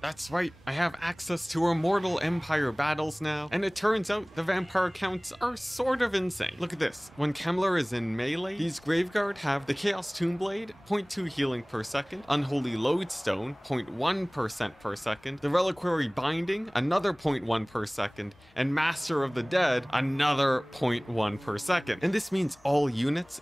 That's right, I have access to Immortal Empire battles now, and it turns out the vampire counts are sort of insane. Look at this. When Kemmler is in melee, these Graveguard have the Chaos Tomb Blade, 0.2 healing per second, Unholy Lodestone, 0.1% per second, the Reliquary Binding, another 0.1 per second, and Master of the Dead, another 0.1 per second. And this means all units,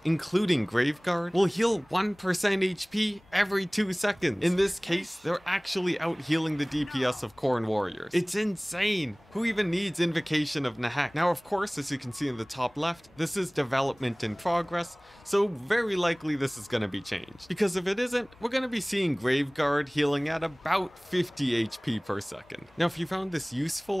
including Graveguard, will heal 1% HP every 2 seconds. In this case, they're actually out healing the DPS of Khorne Warriors. It's insane! Who even needs Invocation of Nehek? Now, of course, as you can see in the top left, this is development in progress, so very likely this is going to be changed. Because if it isn't, we're going to be seeing Graveguard healing at about 50 HP per second. Now, if you found this useful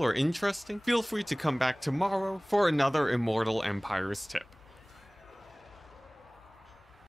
or interesting, feel free to come back tomorrow for another Immortal Empires tip.